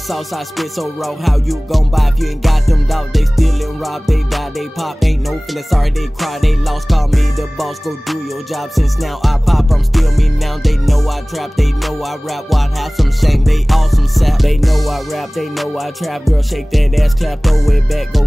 sauce, I spit so raw. How you gon' buy if you ain't got them dogs? They steal and rob, they die, they pop. Ain't no feeling sorry, they cry, they lost. Call me the boss, go do your job. Since now I pop, I'm still me now. They know I trap, they know I rap. Why'd have some shame? They awesome sap. They know I rap, they know I trap. Girl, shake that ass, clap, throw it back. Go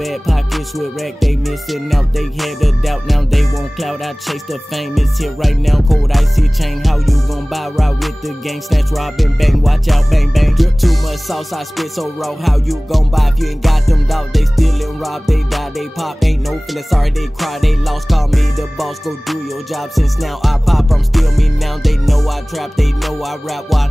bad pockets with rack. They missing out, they had a doubt. Now they won't cloud. I chase the fame. It's here right now. Cold icy chain. How you gon' buy right with the gang? Snatch, rob, and bang. Watch out, bang, bang. Drip too much sauce, I spit so raw. How you gon' buy if you ain't got them dogs? They steal and rob, they die, they pop. Ain't no feeling sorry, they cry, they lost. Call me the boss, go do your job. Since now I pop, I'm still me now. They know I trap, they know I rap. Why'd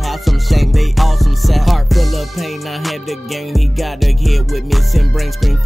have some shame? They awesome sap. Heart full of pain, I had to gain. He got a hit with missing brain screen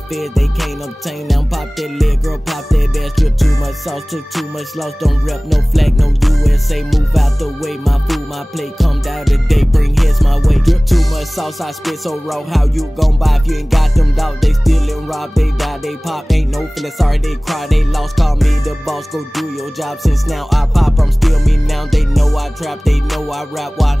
feds they can't obtain. Now pop that leg, girl, pop that ass. Drip too much sauce, took too much loss. Don't rep, no flag, no USA. Move out the way, my food, my plate. Come down today, bring hits my way. Drip too much sauce, I spit so raw. How you gon' buy if you ain't got them dogs? They steal and rob, they die, they pop. Ain't no feeling sorry, they cry, they lost. Call me the boss, go do your job. Since now I pop, I'm still me now. They know I trap, they know I rap. Why'd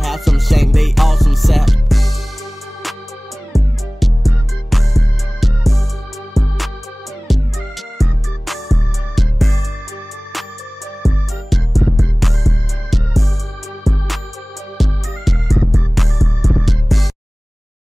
have some shame? They awesome sap.